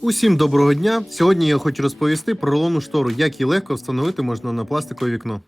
Усім доброго дня! Сьогодні я хочу розповісти про рулонну штору, як її легко встановити можна на пластикове вікно.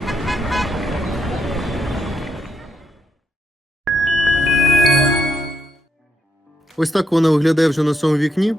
Ось так вона виглядає вже на своєму вікні.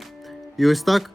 І ось так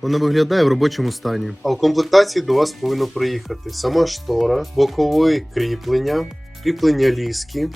вона виглядає в робочому стані. А в комплектації до вас повинно приїхати сама штора, бокове кріплення, кріплення ліски,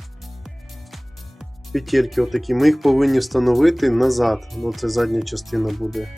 петельки отакі. Ми їх повинні встановити назад. Ну, це задня частина буде.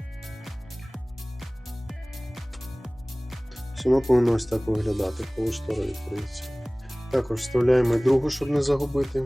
Вона повинна ось так виглядати, коли штора відкриється. Також вставляємо другу, щоб не загубити.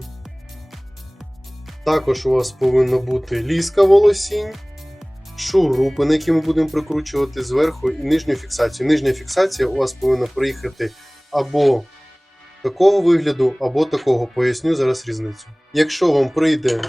Також у вас повинна бути ліска волосінь шурупи, на які ми будемо прикручувати зверху, і нижню фіксацію. Нижня фіксація у вас повинна приїхати або такого вигляду, або такого. Поясню зараз різницю. Якщо вам прийде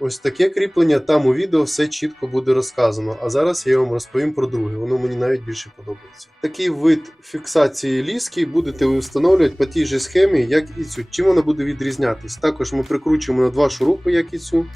ось таке кріплення, там у відео все чітко буде розказано. А зараз я вам розповім про друге, воно мені навіть більше подобається. Такий вид фіксації ліски будете ви встановлювати по тій же схемі, як і цю. Чим вона буде відрізнятись? Також ми прикручуємо на два шурупи, як і цю.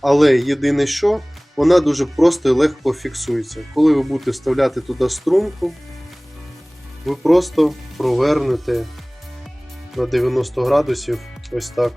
Але єдине що, вона дуже просто і легко фіксується. Коли ви будете вставляти туди струнку, ви просто провернете на 90 градусів ось так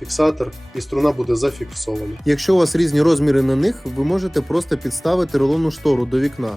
фіксатор, і струна буде зафіксована. Якщо у вас різні розміри на них, ви можете просто підставити рулонну штору до вікна.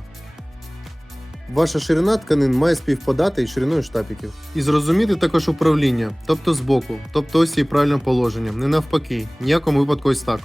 Ваша ширина тканин має співпадати із шириною штапіків. І зрозуміти також управління, тобто збоку, тобто ось її правильне положення, не навпаки, ніякому випадку ось так.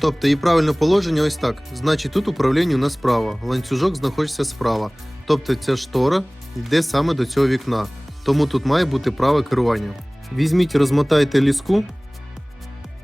Тобто її правильне положення ось так. Значить тут управління у нас справа, ланцюжок знаходиться справа. Тобто ця штора йде саме до цього вікна. Тому тут має бути праве керування. Візьміть, розмотайте ліску.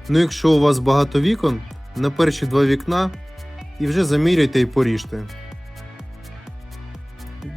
Ну, якщо у вас багато вікон, на перші два вікна і вже заміряйте і поріжте.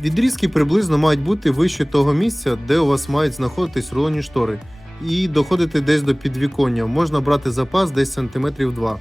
Відрізки приблизно мають бути вище того місця, де у вас мають знаходитись рулонні штори, і доходити десь до підвіконня. Можна брати запас десь сантиметрів 2.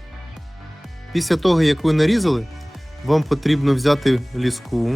Після того, як ви нарізали, вам потрібно взяти ліску.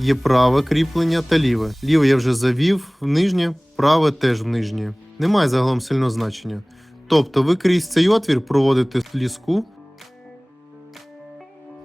Є праве кріплення та ліве. Ліве я вже завів в нижнє, праве теж в нижнє. Немає загалом сильного значення. Тобто ви крізь цей отвір проводите ліску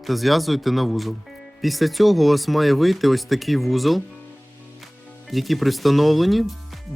та зв'язуєте на вузол. Після цього у вас має вийти ось такий вузол, який при встановленні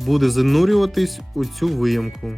буде занурюватись у цю виямку.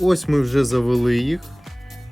Ось ми вже завели їх,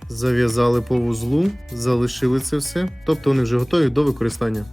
зав'язали по вузлу, залишили це все, тобто вони вже готові до використання.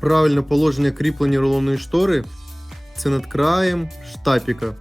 Правильне положення кріплення рулонної штори це над краєм штапіка.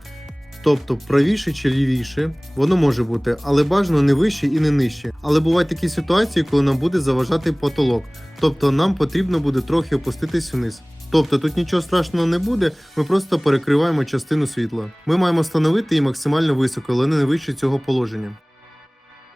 Тобто правіше чи лівіше, воно може бути, але бажано не вище і не нижче. Але бувають такі ситуації, коли нам буде заважати потолок. Тобто нам потрібно буде трохи опуститись вниз. Тобто тут нічого страшного не буде, ми просто перекриваємо частину світла. Ми маємо встановити її максимально високо, але не вище цього положення.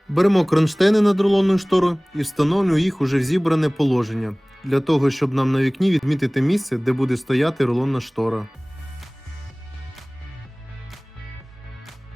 Беремо кронштейни над рулонною шторою і встановлюємо їх уже в зібране положення, для того, щоб нам на вікні відмітити місце, де буде стояти рулонна штора.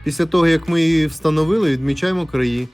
Після того, як ми її встановили, відмічаємо краї.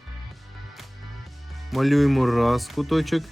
Малюємо раз куточок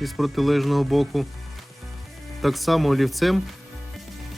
із протилежного боку. Так само олівцем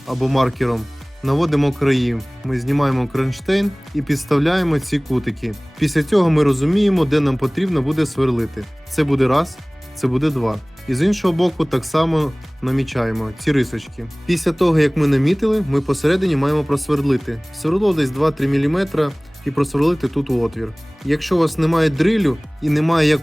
або маркером наводимо краї. Ми знімаємо кронштейн і підставляємо ці кутики. Після цього ми розуміємо, де нам потрібно буде сверлити. Це буде раз, це буде два. І з іншого боку, так само намічаємо ці рисочки. Після того, як ми намітили, ми посередині маємо просвердлити. Сверло десь 2-3 мм і просверлити тут отвір. Якщо у вас немає дрилю і немає як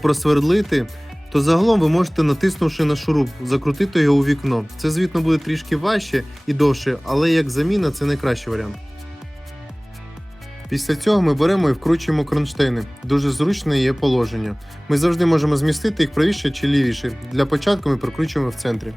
просвердлити, то загалом ви можете, натиснувши на шуруп, закрутити його у вікно. Це, звісно, буде трішки важче і довше, але як заміна це найкращий варіант. Після цього ми беремо і вкручуємо кронштейни. Дуже зручне є положення. Ми завжди можемо змістити їх правіше чи лівіше. Для початку ми прикручуємо в центрі.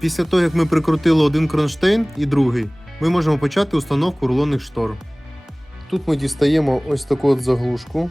Після того, як ми прикрутили один кронштейн і другий, ми можемо почати установку рулонних штор. Тут ми дістаємо ось таку от заглушку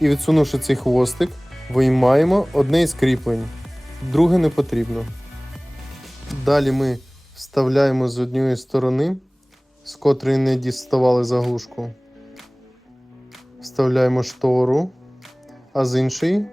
і відсунувши цей хвостик, виймаємо одне із кріплень, друге не потрібно. Далі ми вставляємо з однієї сторони, з котрої не діставали заглушку. Вставляємо штору, а з іншої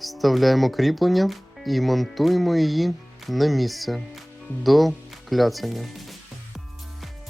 вставляємо кріплення і монтуємо її на місце до кляцання.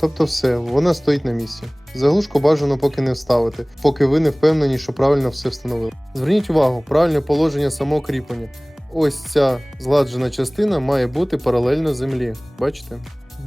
Тобто все, вона стоїть на місці. Заглушку бажано поки не вставити, поки ви не впевнені, що правильно все встановили. Зверніть увагу, правильне положення самого кріплення. Ось ця згладжена частина має бути паралельно землі. Бачите?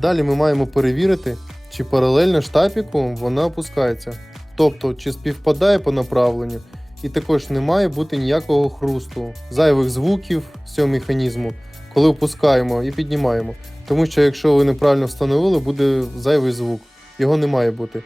Далі ми маємо перевірити, чи паралельно штапіку вона опускається. Тобто, чи співпадає по направленню, і також не має бути ніякого хрусту, зайвих звуків цього механізму, коли опускаємо і піднімаємо. Тому що якщо ви неправильно встановили, буде зайвий звук. Його не має бути.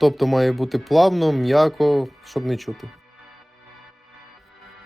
Тобто має бути плавно, м'яко, щоб не чути.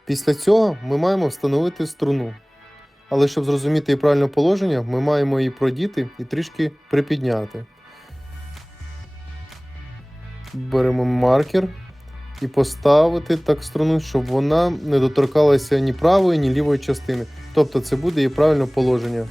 Після цього ми маємо встановити струну. Але щоб зрозуміти її правильне положення, ми маємо її продіти і трішки припідняти. Беремо маркер і поставити так струну, щоб вона не доторкалася ні правої, ні лівої частини. Тобто це буде її правильне положення.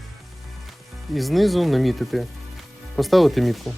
І знизу намітити. Поставити мітку.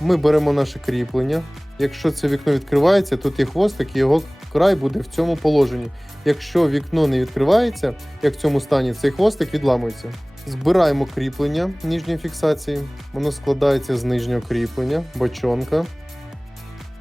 Ми беремо наше кріплення. Якщо це вікно відкривається, тут є хвостик, і його край буде в цьому положенні. Якщо вікно не відкривається, як в цьому стані, цей хвостик відламується. Збираємо кріплення нижньої фіксації. Воно складається з нижнього кріплення, бочонка,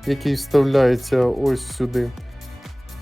який вставляється ось сюди.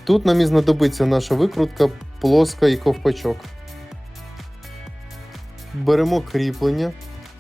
Тут нам і знадобиться наша викрутка, плоска і ковпачок. Беремо кріплення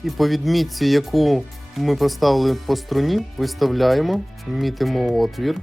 і по відмітці, яку ми поставили по струні, виставляємо, мітимо отвір.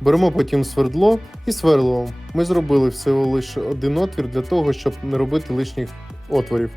Беремо потім свердло і сверлимо. Ми зробили всього лише один отвір для того, щоб не робити лишніх отворів.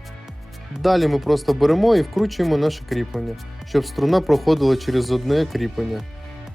Далі ми просто беремо і вкручуємо наше кріплення, щоб струна проходила через одне кріплення,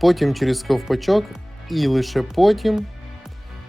потім через ковпачок, і лише потім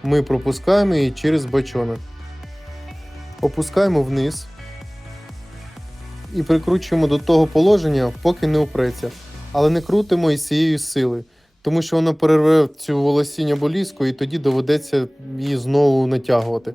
ми пропускаємо її через бачонок. Опускаємо вниз і прикручуємо до того положення, поки не упреться, але не крутимо із цієї сили тому що воно перерве цю волосінь або ліску, і тоді доведеться її знову натягувати.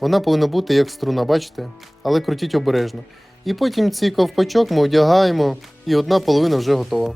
Вона повинна бути як струна, бачите? Але крутіть обережно. І потім цей ковпачок ми одягаємо, і одна половина вже готова.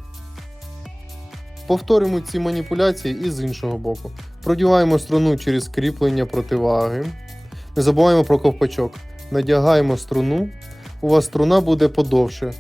Повторимо ці маніпуляції і з іншого боку. Продіваємо струну через кріплення противаги. Не забуваємо про ковпачок. Надягаємо струну. У вас струна буде подовше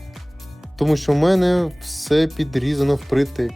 тому що в мене все підрізано впритик.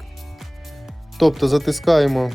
Тобто затискаємо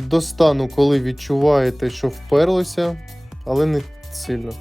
до стану, коли відчуваєте, що вперлося, але не сильно.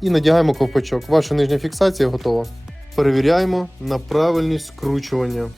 І надягаємо ковпачок. Ваша нижня фіксація готова. Перевіряємо на правильність скручування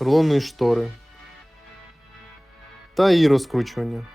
рулонної штори та її розкручування.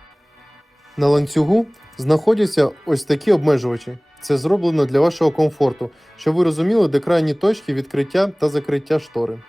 На ланцюгу знаходяться ось такі обмежувачі. Це зроблено для вашого комфорту, щоб ви розуміли, де крайні точки відкриття та закриття штори.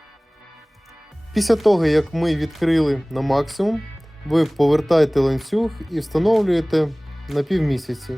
Після того, як ми відкрили на максимум, ви повертаєте ланцюг і встановлюєте на півмісяці.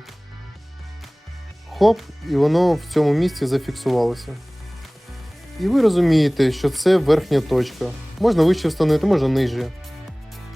Хоп, і воно в цьому місці зафіксувалося. І ви розумієте, що це верхня точка. Можна вище встановити, можна нижче.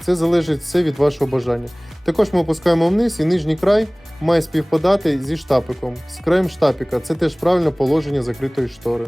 Це залежить все від вашого бажання. Також ми опускаємо вниз і нижній край має співпадати зі штапиком, з краєм штапіка. Це теж правильне положення закритої штори.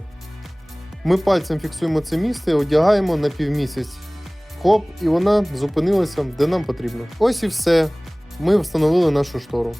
Ми пальцем фіксуємо це місце одягаємо на півмісяць. Хоп, і вона зупинилася де нам потрібно. Ось і все. Ми встановили нашу штору.